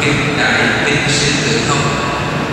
kinh Đại tiên Sư Tử Thông,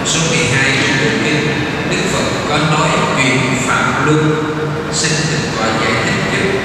số 12 trong bộ kinh, Đức Phật có nói chuyện Phạm Luân, xin thỉnh tọa giải thích giúp.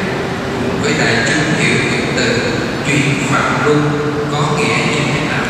Cùng với đại chúng hiểu được từ chuyện Phạm Luân có nghĩa như thế nào?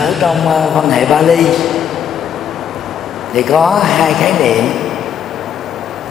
Ở trong ờ, văn hệ Bali thì có hai khái niệm.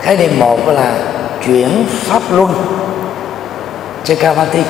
Khái niệm một là chuyển pháp luân Chakravati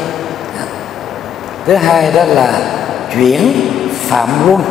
thứ hai đó là chuyển phạm luân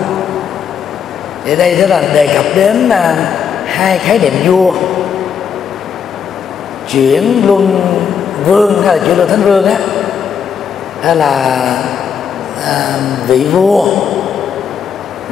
thì đây đó là đề cập đến à, hai khái niệm vua. Chuyển luân vương hay là chuyển luân thánh vương á hay là à, vị vua.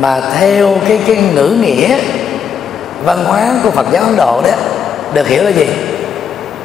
Mà theo cái cái ngữ nghĩa văn hóa của Phật giáo Ấn Độ đó được hiểu là gì?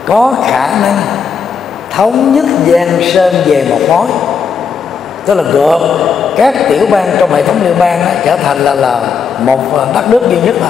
Có khả năng thống nhất giang sơn về một mối tức là gộp các tiểu bang trong hệ thống liên bang đó, trở thành là là một đất nước duy nhất mà.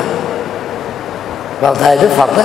Vào thời Đức Phật đó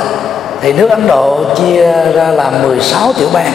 thì nước Ấn Độ chia ra làm 16 tiểu bang.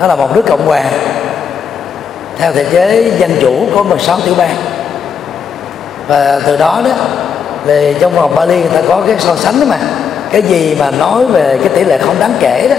Nó là một nước cộng hòa. Theo thể chế dân chủ có 16 tiểu bang. Và từ đó đó thì trong vòng Bali người ta có cái so sánh đó mà. Cái gì mà nói về cái tỷ lệ không đáng kể đó.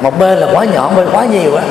Một bên là quá nhỏ bên quá nhiều á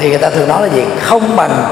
thì người ta thường nói là gì? Không bằng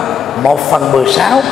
một phần 16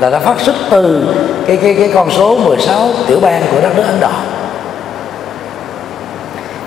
là đã phát xuất từ cái cái cái con số 16 tiểu bang của đất nước Ấn Độ.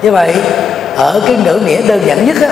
Như vậy, ở cái ngữ nghĩa đơn giản nhất á,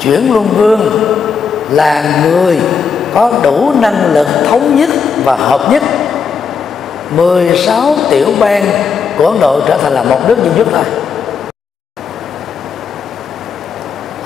chuyển luân vương là người có đủ năng lực thống nhất và hợp nhất. 16 tiểu bang của Ấn Độ trở thành là một nước duy nhất thôi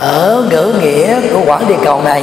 ở ngữ nghĩa của quả địa cầu này.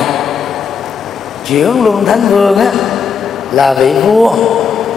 Chuyển luân thánh vương á, là vị vua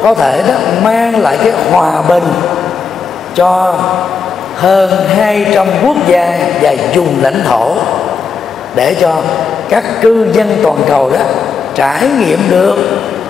có thể đó mang lại cái hòa bình cho hơn 200 quốc gia và vùng lãnh thổ để cho các cư dân toàn cầu đó trải nghiệm được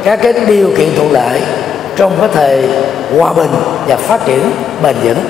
các cái điều kiện thuận lợi trong cái thời hòa bình và phát triển bền vững.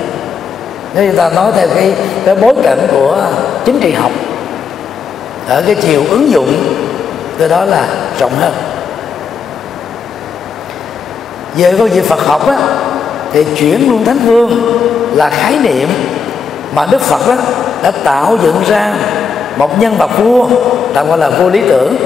Nếu chúng ta nói theo cái cái bối cảnh của chính trị học ở cái chiều ứng dụng từ đó là rộng hơn. Về câu chuyện Phật học á, thì chuyển luân thánh vương là khái niệm mà Đức Phật đó đã tạo dựng ra một nhân vật vua, tạm gọi là vua lý tưởng.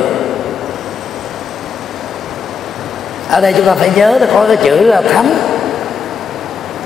Ở đây chúng ta phải nhớ là có cái chữ là thánh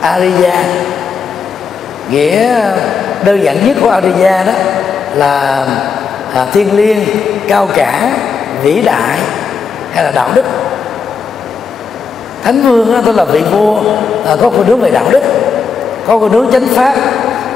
Ariya nghĩa đơn giản nhất của Ariya đó là à, thiên liêng cao cả vĩ đại hay là đạo đức? Thánh vương đó, tức là vị vua à, có khuynh hướng về đạo đức có khuynh hướng chánh pháp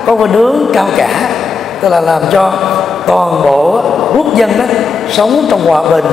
có khuynh hướng cao cả tức là làm cho toàn bộ quốc dân đó sống trong hòa bình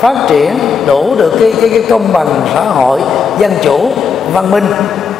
phát triển đủ được cái cái, cái công bằng xã hội dân chủ văn minh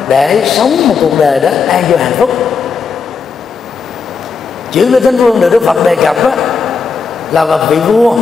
để sống một cuộc đời đó an vui hạnh phúc. Chữ của thánh vương được đức phật đề cập đó, là một vị vua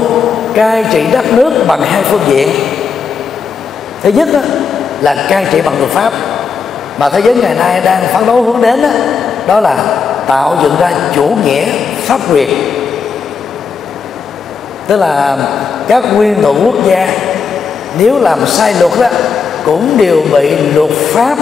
cai trị đất nước bằng hai phương diện. Thứ nhất đó, là cai trị bằng luật pháp mà thế giới ngày nay đang phấn đấu hướng đến đó, đó là tạo dựng ra chủ nghĩa pháp quyền. Tức là các nguyên thủ quốc gia nếu làm sai luật đó cũng đều bị luật pháp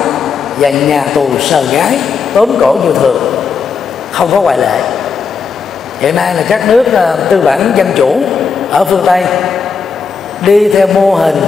và nhà tù sờ gái tóm cổ như thường không có ngoại lệ hiện nay là các nước à, tư bản dân chủ ở phương tây đi theo mô hình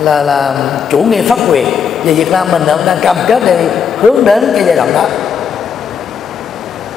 là là chủ nghĩa pháp quyền. Và Việt Nam mình đang cam kết để hướng đến cái giai đoạn đó.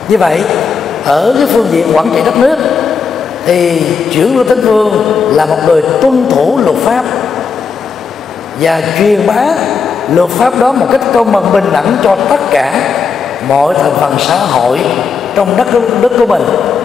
Như vậy, ở cái phương diện quản trị đất nước thì chuyển lưu tấn vương là một người tuân thủ luật pháp và truyền bá luật pháp đó một cách công bằng bình đẳng cho tất cả mọi thành phần xã hội trong đất đất của mình,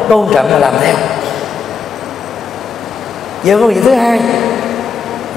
tôn trọng và làm theo. Về phương diện thứ hai,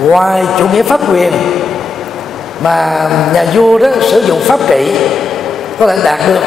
ngoài chủ nghĩa pháp quyền mà nhà vua đó sử dụng pháp trị có thể đạt được,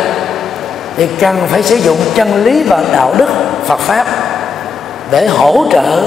thì cần phải sử dụng chân lý và đạo đức Phật pháp để hỗ trợ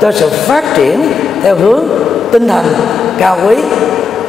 cho sự phát triển theo hướng tinh thần cao quý,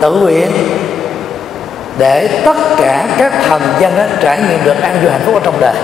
tự nguyện để tất cả các thần dân á, trải nghiệm được an vui hạnh phúc ở trong đời.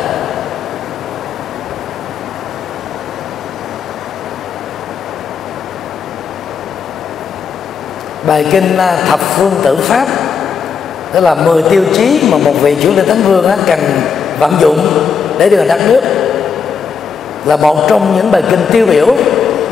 Bài kinh à, thập phương Tử pháp tức là 10 tiêu chí mà một vị chủ linh thánh vương cần vận dụng để đưa đất nước là một trong những bài kinh tiêu biểu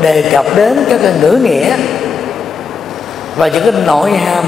đề cập đến các cái ngữ nghĩa và những cái nội hàm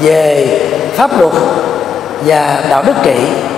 về pháp luật và đạo đức trị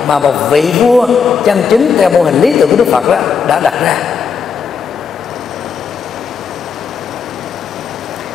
mà một vị vua chân chính theo mô hình lý tưởng của Đức Phật đó đã đặt ra.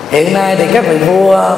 Hiện nay thì các vị vua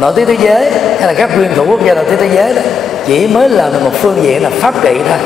nổi tiếng thế giới hay là các nguyên thủ quốc gia nổi tiếng thế giới đó chỉ mới là một phương diện là pháp trị thôi.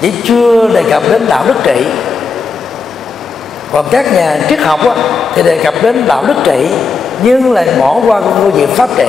Chỉ chưa đề cập đến đạo đức trị. Còn các nhà triết học đó, thì đề cập đến đạo đức trị nhưng lại bỏ qua phương diện pháp trị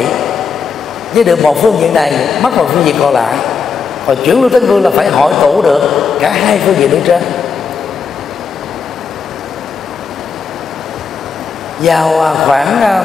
với được một phương diện này mất một phương diện còn lại. Còn chuyển lưu tấn vương là phải hội tụ được cả hai phương diện bên trên. Vào à, khoảng à,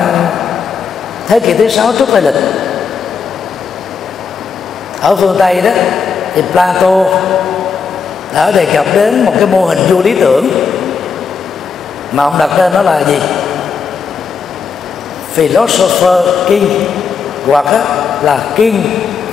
thế kỷ thứ sáu trước tây lịch, ở phương tây đó, thì plato đã đề cập đến một cái mô hình vua lý tưởng mà ông đặt tên nó là gì? Philosopher king hoặc là king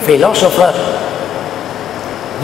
philosopher,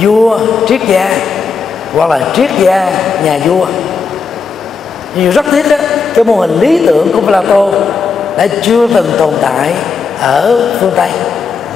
vua, triết gia, hoặc là triết gia, nhà vua. Nhiều rất tiếc đó cái mô hình lý tưởng của Plato đã chưa từng tồn tại ở phương Tây,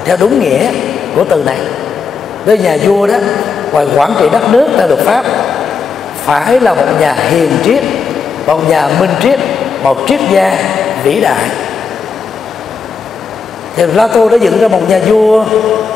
theo đúng nghĩa của từ này. Với nhà vua đó, ngoài quản trị đất nước theo luật pháp, phải là một nhà hiền triết, một nhà minh triết, một triết gia vĩ đại thì Plato đã dựng ra một nhà vua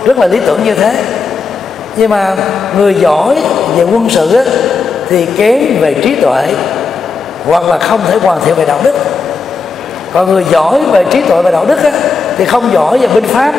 rất là lý tưởng như thế. Nhưng mà người giỏi về quân sự á, thì kém về trí tuệ hoặc là không thể hoàn thiện về đạo đức. Còn người giỏi về trí tuệ và đạo đức á, thì không giỏi về binh pháp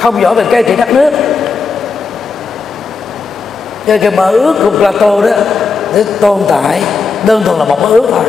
không giỏi về cai trị đất nước. Cho cái mơ ước của Plato đó để tồn tại đơn thuần là một mơ ước thôi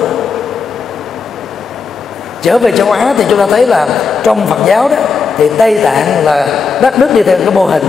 trở về châu Á thì chúng ta thấy là trong Phật giáo đó thì Tây Tạng là đất nước đi theo cái mô hình.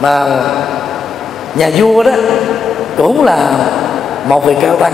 Mà nhà vua đó cũng là một vị cao tăng.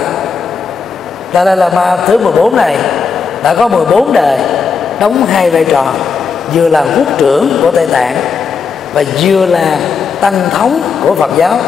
Dalai Lama thứ 14 này đã có 14 đời, đóng hai vai trò, vừa là quốc trưởng của Tây Tạng và vừa là tăng thống của Phật giáo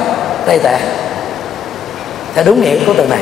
Tây Tạng. Theo đúng nghĩa của từ này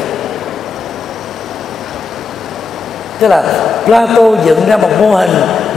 tức là Plato dựng ra một mô hình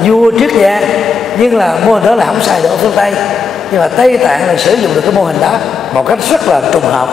vua triết gia, nhưng là mô hình đó là không xài được ở phương Tây. Nhưng mà Tây Tạng là sử dụng được cái mô hình đó một cách rất là trùng hợp,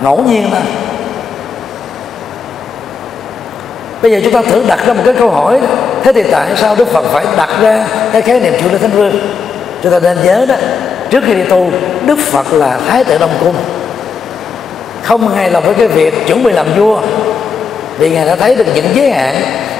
ngẫu nhiên thôi bây giờ chúng ta thử đặt ra một cái câu hỏi, thế thì tại sao đức phật phải đặt ra cái khái niệm chủ linh thánh vương? Chúng ta nên nhớ đó, trước khi đi tu, đức phật là thái tử đông cung. Không hài lòng với cái việc chuẩn bị làm vua vì ngài đã thấy được những giới hạn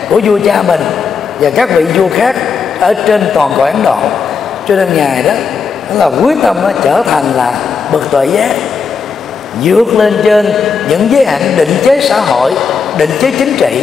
của vua cha mình và các vị vua khác ở trên toàn cõi ấn độ. Cho nên ngài đó là quyết tâm đó, trở thành là bậc tuệ giác vượt lên trên những giới hạn định chế xã hội định chế chính trị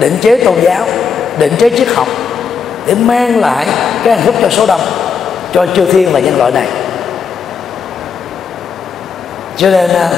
định chế tôn giáo định chế triết học để mang lại cái hạnh phúc cho số đông cho chư thiên và nhân loại này. Cho nên giàu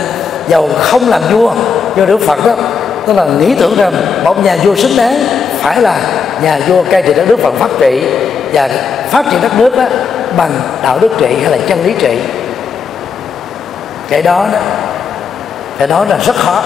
dầu không làm vua do đức phật đó tức là nghĩ tưởng rằng một nhà vua xứng đáng phải là nhà vua cai trị đất nước bằng phát trị và phát triển đất nước đó bằng đạo đức trị hay là chân lý trị. Cái đó đó phải nói là rất khó.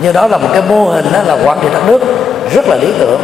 Nhưng đó là một cái mô hình đó là quản trị đất nước rất là lý tưởng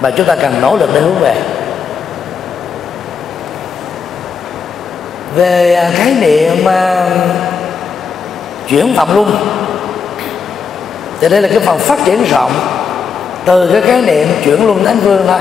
mà chúng ta cần nỗ lực để hướng về. Về à, khái niệm uh, chuyển phạm luân thì đây là cái phần phát triển rộng từ cái khái niệm chuyển luân thánh vương thôi.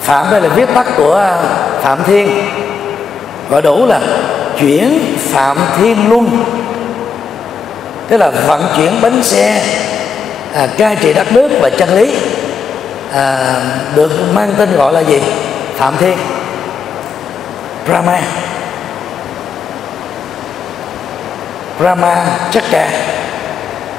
Phạm đây là viết tắt của à, phạm thiên. Gọi đủ là chuyển phạm thiên luân. Tức là vận chuyển bánh xe à, cai trị đất nước và chân lý à, được mang tên gọi là gì? Phạm thiên. Brahma. Brahma chakra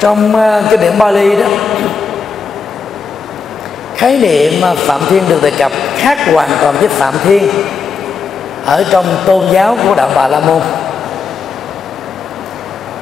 trong ờ, cái điển Bali đó, khái niệm ờ, phạm thiên được đề cập khác hoàn toàn với phạm thiên ở trong tôn giáo của đạo bà la môn.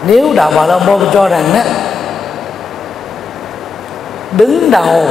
Nếu đạo bà la môn cho rằng đó đứng đầu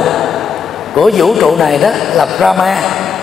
của vũ trụ này đó là Brahma,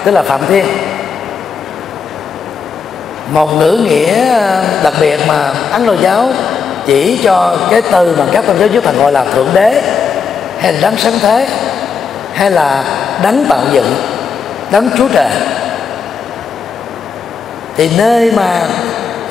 tức là Phạm Thiên, một ngữ nghĩa ờ, đặc biệt mà Ấn Độ giáo chỉ cho cái từ mà các tôn giáo trước thần gọi là thượng đế hay là đấng sáng thế hay là đấng tạo dựng đấng chúa trời. Thì nơi mà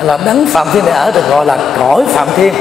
là đấng phạm thiên này ở được gọi là cõi phạm thiên.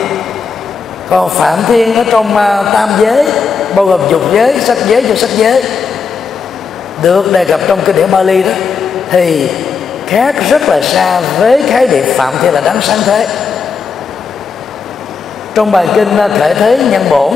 Còn phạm thiên ở trong uh, tam giới bao gồm dục giới sắc giới vô sắc giới được đề cập trong kinh điển Bali đó thì khác rất là xa với khái niệm phạm thiên là đấng sáng thế trong bài kinh à, thể thế nhân bổn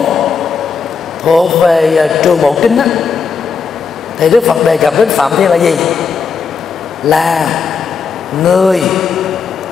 thuộc về à, trường bộ kinh đó, thì đức phật đề cập đến phạm thiên là gì? Là người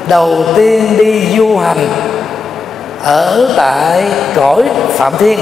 đầu tiên đi du hành ở tại cõi phạm thiên.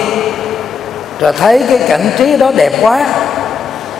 Rồi thấy cái cảnh trí đó đẹp quá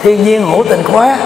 thiên nhiên hữu tình quá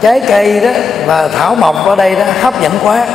trái cây đó và thảo mộc ở đây đó hấp dẫn quá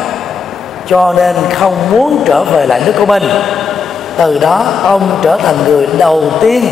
cho nên không muốn trở về lại nước của mình từ đó ông trở thành người đầu tiên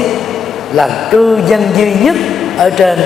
là cư dân duy nhất ở trên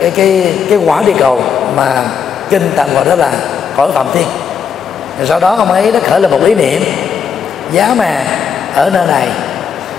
cái cái cái quả địa cầu mà kinh tặng gọi đó là cõi phạm thiên. Rồi sau đó ông ấy đã khởi là một ý niệm giá mà ở nơi này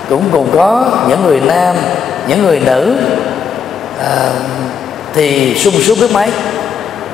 cũng cùng có những người nam những người nữ à, thì sung sướng biết mấy.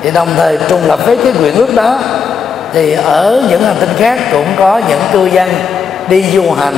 Thì đồng thời trùng lập với cái quyền ước đó thì ở những hành tinh khác cũng có những cư dân đi du hành.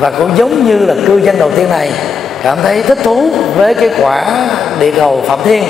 Và cũng giống như là cư dân đầu tiên này cảm thấy thích thú với cái quả địa cầu phạm thiên.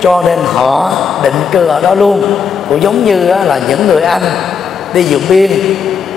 Cho nên họ định cư ở đó luôn. Cũng giống như là những người anh đi vượt biên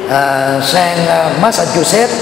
à, sang à, Massachusetts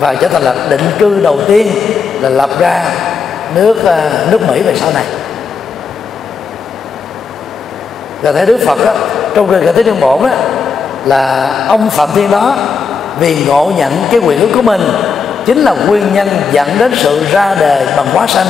và trở thành là định cư đầu tiên là lập ra nước à, nước Mỹ về sau này. Và thấy Đức Phật đó, trong kinh Khải Thế Đương Bổn đó là ông Phạm Thiên đó vì ngộ nhận cái quyền ước của mình chính là nguyên nhân dẫn đến sự ra đề bằng hóa sanh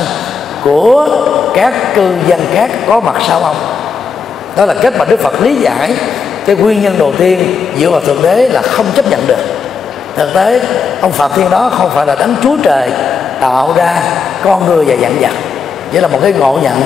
của các cư dân khác có mặt sau ông. Đó là cách mà đức phật lý giải cái nguyên nhân đầu tiên dựa vào thượng đế là không chấp nhận được. Thực tế ông phạm thiên đó không phải là đấng chúa trời tạo ra con người và dặn vật, chỉ là một cái ngộ nhận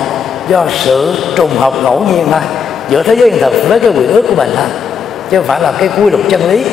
do sự trùng hợp ngẫu nhiên thôi giữa thế giới hiện thực với cái quyền ước của mình thôi chứ không phải là cái quy luật chân lý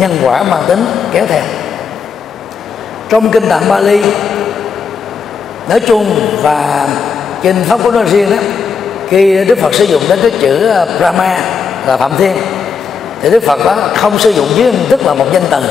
nhân quả mang tính kéo theo. Trong kinh tạng Bali nói chung và kinh pháp của nói riêng đó khi Đức Phật sử dụng đến cái chữ à, Brahma là Phạm Thiên thì Đức Phật đó không sử dụng với hình thức là một danh từ.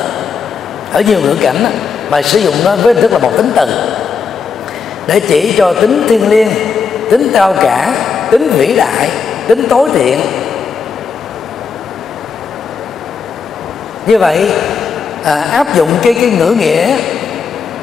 Ở nhiều ngữ cảnh đó, mà sử dụng nó với hình thức là một tính từ. Để chỉ cho tính thiên liêng tính cao cả tính vĩ đại tính tối thiện như vậy à, áp dụng cái cái ngữ nghĩa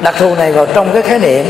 đặc thù này vào trong cái khái niệm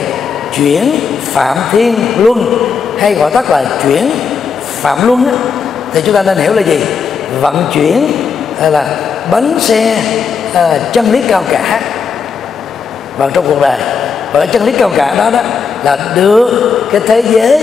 chuyển phạm thiên luân hay gọi tắt là chuyển phạm luân á, thì chúng ta nên hiểu là gì? Vận chuyển là bánh xe à, chân lý cao cả vào trong cuộc đời. Và cái chân lý cao cả đó đó là đưa cái thế giới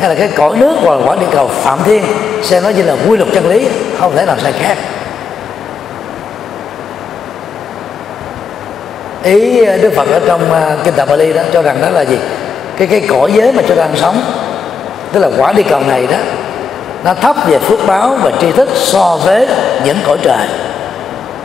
hay là cái cõi nước hoặc là quả địa cầu phạm thiên xem nó như là quy luật chân lý không thể nào sai khác. Ý ờ, đức phật ở trong ờ, kinh tạng bali đó cho rằng đó là gì? Cái cái cõi giới mà chúng ta đang sống. Tức là quả đi cầu này đó nó thấp về phước báo và tri thức so với những cõi trời.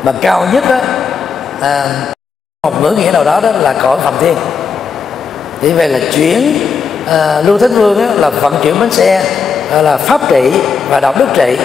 Mà cao nhất đó à, ờ, một ngữ nghĩa nào đó đó là cõi phạm thiên. Thì vậy là chuyển à, lưu thánh vương đó, là vận chuyển bánh xe là pháp trị và đạo đức trị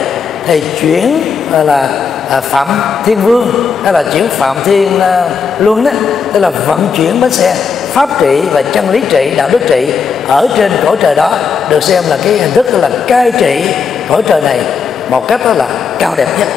thì chuyển là à, phạm thiên vương hay là chuyển phạm thiên à, luân đó tức là vận chuyển bến xe pháp trị và chân lý trị đạo đức trị ở trên cõi trời đó được xem là cái hình thức là cai trị cõi trời này một cách đó là cao đẹp nhất.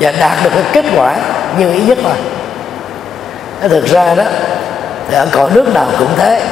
Và đạt được cái kết quả như ý nhất mà. Thực ra đó thì ở cõi nước nào cũng thế.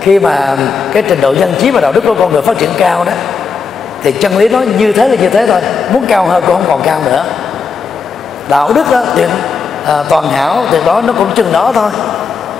Khi mà cái trình độ dân trí và đạo đức của con người phát triển cao đó thì chân lý nó như thế là như thế thôi. Muốn cao hơn cũng không còn cao nữa. Đạo đức đó thì à, toàn hảo thì đó nó cũng chừng đó thôi.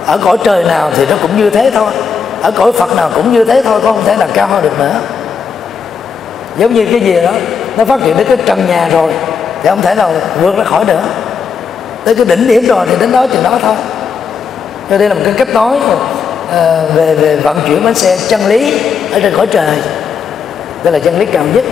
Ở cõi trời nào thì nó cũng như thế thôi. Ở cõi phật nào cũng như thế thôi có không thể nào cao hơn được nữa. Giống như cái gì đó nó phát triển đến cái trần nhà rồi thì không thể nào vượt ra khỏi nữa tới cái đỉnh điểm rồi thì đến đó chừng đó thôi. Cho đây là một cái cách nói à, về về vận chuyển bánh xe chân lý ở trên cõi trời đây là chân lý cao nhất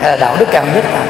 hay là đạo đức cao nhất à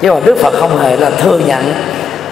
chứ mà đức phật không hề là thừa nhận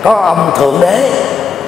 có ông thượng đế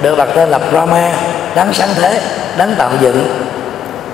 được đặt tên là brahma, đáng sáng thế, đáng tạo dựng,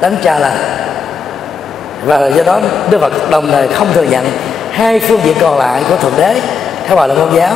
đáng cha là và do đó đức phật đồng thời không thừa nhận hai phương diện còn lại của thượng đế theo bà là môn giáo.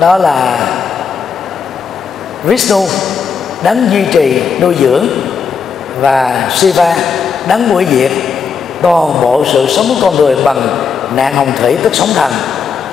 Đó là Vishnu, đáng duy trì nuôi dưỡng và Shiva đấng mũi diệt toàn bộ sự sống của con người bằng nạn hồng thủy tức sóng thần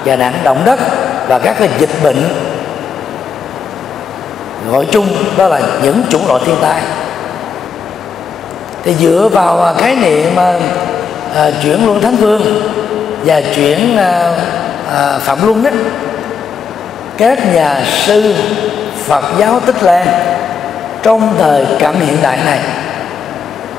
và nạn động đất và các cái dịch bệnh. Gọi chung đó là những chủng loại thiên tai. Thì dựa vào à, khái niệm à, à, chuyển luân thánh vương và chuyển à, à, phạm luân đó các nhà sư Phật giáo Tích Lan trong thời cận hiện đại này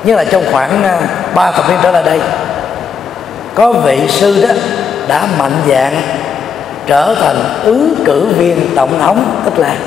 như là trong khoảng à, ba thập niên trở lại đây có vị sư đó đã mạnh dạng trở thành ứng cử viên tổng thống Tích Lan.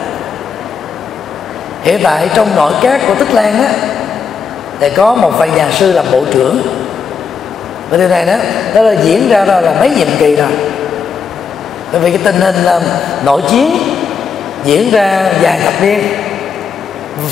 Hiện tại trong nội các của Tích Lan á thì có một vài nhà sư làm bộ trưởng. Và điều này đó đó là diễn ra ra là mấy nhiệm kỳ rồi. Bởi vì cái tình hình là nội chiến diễn ra vài thập niên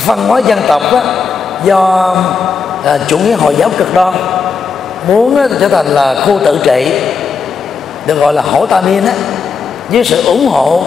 văn hóa dân tộc đó, do à, chủ nghĩa hồi giáo cực đoan. Muốn trở thành là khu tự trị được gọi là hổ tamin á với sự ủng hộ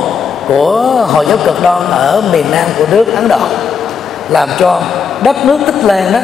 của hồi giáo cực đoan ở miền nam của nước ấn độ làm cho đất nước tích lan đó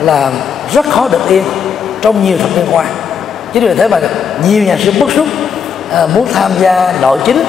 là rất khó được yên trong nhiều thập niên qua. Chính vì thế mà nhiều nhà sư bức xúc à, muốn tham gia nội chính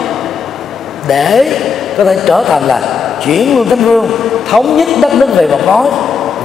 để có thể trở thành là chuyển luân thánh vương thống nhất đất nước về một mối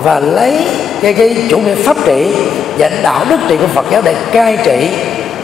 và lấy cái cái chủ nghĩa pháp trị và đạo đức trị của Phật giáo để cai trị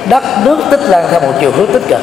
đất nước tích lan theo một chiều hướng tích cực.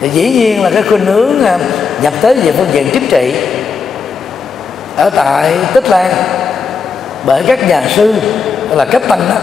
Thì dĩ nhiên là cái khuynh hướng à, nhập tới về phương diện chính trị ở tại tích lan bởi các nhà sư là cách tăng đó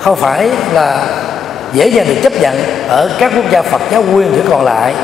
không phải là dễ dàng được chấp nhận ở các quốc gia Phật giáo nguyên thủy còn lại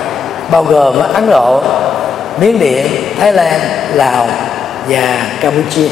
bao gồm Ấn Độ, Miến Điện, Thái Lan, Lào và Campuchia.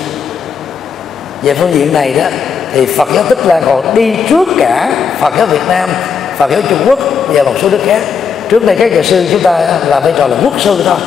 Về phương diện này đó thì Phật giáo Tích Lan còn đi trước cả Phật giáo Việt Nam, Phật giáo Trung Quốc và một số nước khác. Trước đây các nhà sư chúng ta là vai trò là quốc sư thôi.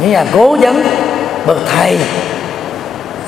Những nhà cố vấn bậc thầy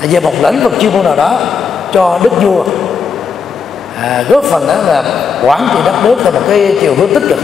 về một lĩnh vực chuyên môn nào đó cho đức vua à, góp phần đó là quản trị đất nước theo một cái chiều hướng tích cực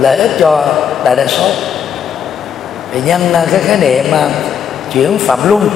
lợi ích cho đại đa số thì nhân à, cái khái niệm mà chuyển phạm luân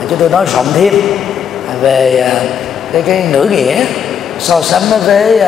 thì chúng tôi nói rộng thêm à, về à, cái cái ngữ nghĩa so sánh với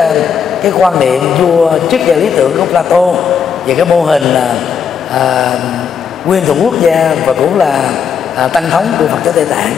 cái quan niệm vua trước và lý tưởng của Plato về cái mô hình là à, nguyên thủ quốc gia và cũng là à, tăng thống của Phật giáo Tây Tạng.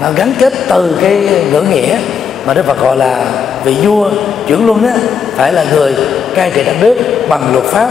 Nó gắn kết từ cái ngữ nghĩa mà Đức Phật gọi là vị vua trưởng luân á phải là người cai trị đất nước bằng luật pháp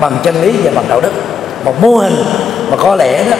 bằng chân lý và bằng đạo đức một mô hình, mà có lẽ đó,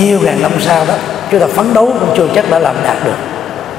nhiều ngàn năm sau đó, chúng ta phấn đấu cũng chưa chắc đã làm đạt được.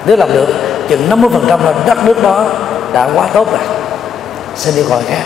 Nếu làm được, chừng 50% là đất nước đó đã quá tốt rồi. Xin đi gọi khác